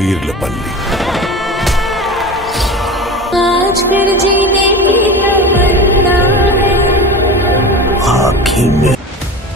वीरलपल्ली। आज फिर जीने की में।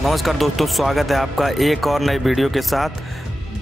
नमस्कार दोस्तों स्वागत है आपका एक और नए वीडियो के साथ।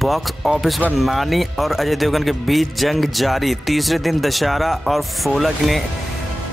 बॉक्स ऑफ़िस पर नानी और अजय देवगन के बीच जंग जारी। तीसरे दिन दशहरा और फोलक ने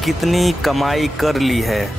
कितनी कमाई कर ली है?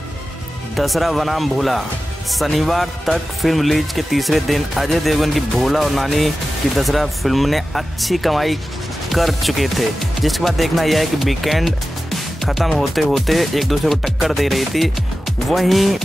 दसरा बनाम भोला। शनिवार तक फ़िल्म रिलीज़ के तीसरे दिन अजय देवगन की भोला और नानी की दसरा फ़िल्म ने अच्छी कमाई कर चुके थे। जिसके बाद देखना यह है कि वीकेंड ख़त्म होते होते एक दूसरे को टक्कर दे रही थी। वहीं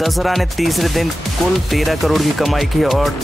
दसरा ने तीसरे दिन कुल तेरह करोड़ की कमाई की और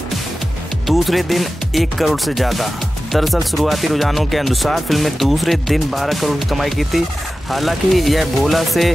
दूसरे दिन एक करोड़ से ज़्यादा। दरअसल शुरुआती रुझानों के अनुसार फ़िल्म ने दूसरे दिन बारह करोड़ की कमाई की थी। हालाँकि यह भोला से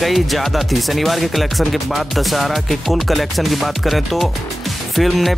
कई ज़्यादा थी। शनिवार के कलेक्शन के बाद, दशहरा के कुल कलेक्शन की बात करें तो फ़िल्म ने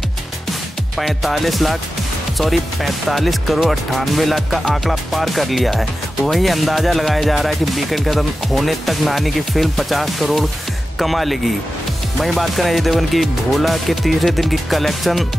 45 लाख सॉरी 45 करोड़ अट्ठानवे लाख का आंकड़ा पार कर लिया है। वही अंदाज़ा लगाया जा रहा है कि वीकेंड खत्म होने तक नानी की फ़िल्म 50 करोड़ कमा लेगी। वहीं बात करें अजय देवगन की, भोला के तीसरे दिन की कलेक्शन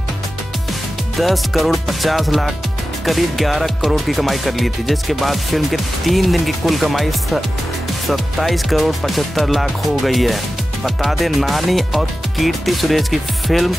10 करोड़ 50 लाख, करीब 11 करोड़ की कमाई कर ली थी, जिसके बाद फ़िल्म के तीन दिन की कुल कमाई सत्ताईस करोड़ पचहत्तर लाख हो गई है। बता दें, नानी और कीर्ति सुरेश की फ़िल्म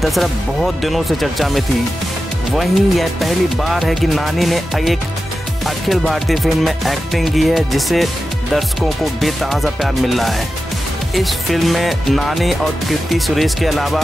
दसरा बहुत दिनों से चर्चा में थी। वहीं यह पहली बार है कि नानी ने एक अखिल भारतीय फ़िल्म में एक्टिंग की है, जिसे दर्शकों को बेतहासा प्यार मिल रहा है। इस फ़िल्म में नानी और कीर्ति सुरेश के अलावा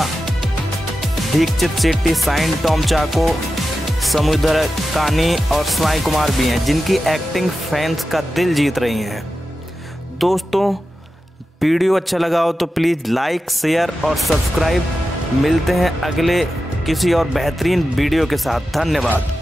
दीक्षित शेट्टी साइन टॉम चाको समुद्र कानी और साई कुमार भी हैं, जिनकी एक्टिंग फैंस का दिल जीत रही हैं। दोस्तों, वीडियो अच्छा लगा हो तो प्लीज़ लाइक, शेयर और सब्सक्राइब। मिलते हैं अगले किसी और बेहतरीन वीडियो के साथ। धन्यवाद।